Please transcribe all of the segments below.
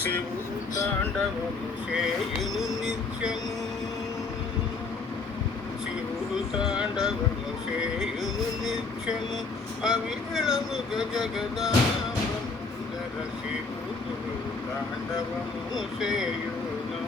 చెవు తాండవము చేయును నిత్యము. శివుడు తాండవము చేయును నిత్యము. అవిరళము గజగదాంబర శివుడు తాండవము చేయును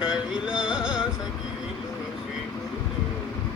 కైలాసగిరిలో శివుడు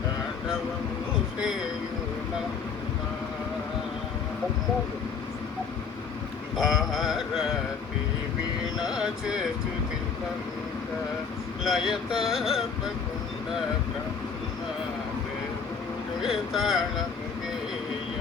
తాండవము చేయునమ్మ. భారతి వీణా చేస్తుతి పంక లయత పకుండ బ్రహ్మ తాళము వేయ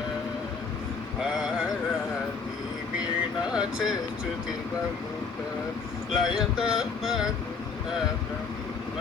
భారతి వీణా చేస్తుతి పంక లయత పకుండ బ్రహ్మ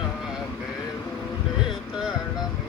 తాళము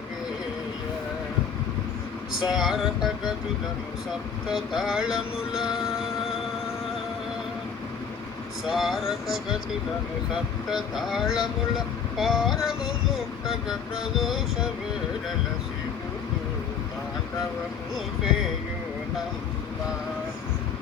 సారపగతులను సప్త తాళములా సారపగతులను సప్త తాళముల పారము ముట్టగ ప్రదోష వేడల శివుడు తాండవము చేయునమ్మ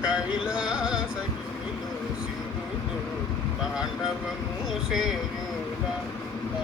కైలాసగిరిలో శివుడు పాండవము చేయునమ్మ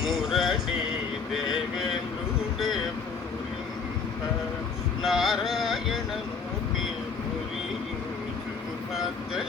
మురళి దేవేంద్రుడే పూరింప.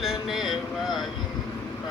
మద్దలనే వాయింప.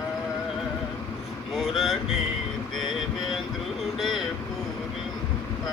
మురళి దేవేంద్రుడే పూరింప.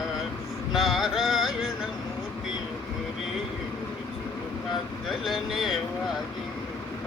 నారాయణమూర్తి మురియుచు మద్దలనే వాయింప.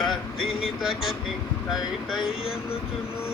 తద్దిమిత గతి తైతయ్యనుచును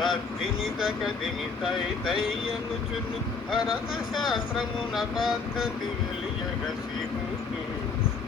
తద్దిమిత గతిమి తైతయ్యనుచును భరత శాస్త్రమున పద్ధతి వెలియగ శివుడు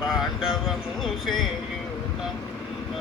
పాండవము చేయునమ్మ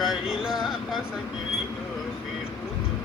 కైలాసగిరిలో శివుడు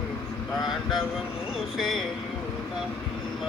పాండవము చేయునమ్మ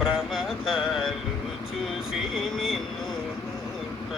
ప్రమథలు చూసి నిన్ను ముట్ట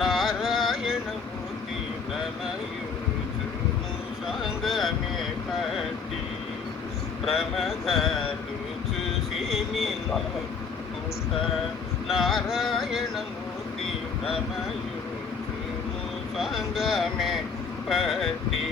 నారాయణమూర్తి భ్రమయుచును సంగమే పట్టి ప్రమదలు చూసి నిన్ను ముట్ట నారాయణమూర్తి భ్రమయుచును సంగమే పట్టి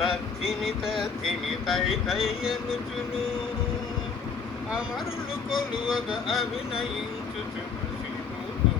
తత్తిమి తత్తిమి తై తయ్యనుచును అమరులు కొలువగ అభినయించుచు శివుడు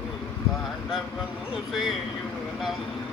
తాండవము చేయునమ్మ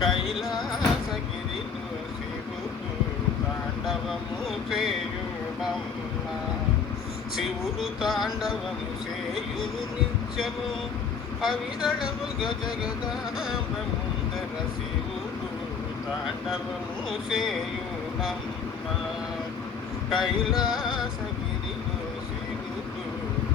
కైలాసగిరిలో శివుడు తాండవము చేయుడమ్మ శివుడు తాండవము చేయుడు నిత్యము అవిరళము గజగదాంబముందర శివుడు తాండవము చేయుడమ్మ కైలాసగిరిలో శివుడు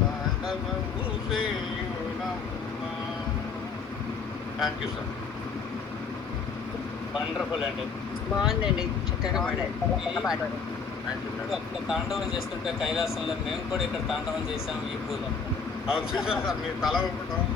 తాండవము చేయుడమ్మ థ్యాంక్ యూ సార్ వండర్ఫుల్ అండి. బాగుందండి. చక్కగా పాడారు. అక్కడ తాండవం చేస్తుంటే కైలాసంలో మేము కూడా ఇక్కడ తాండవం చేసాం ఈ పూలో అవును చూసాను సార్ మీరు తల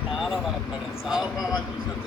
చాలా బాగా చాలా హావభావాలు చూసాను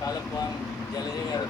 చాలా బాగుంది జలజ గారు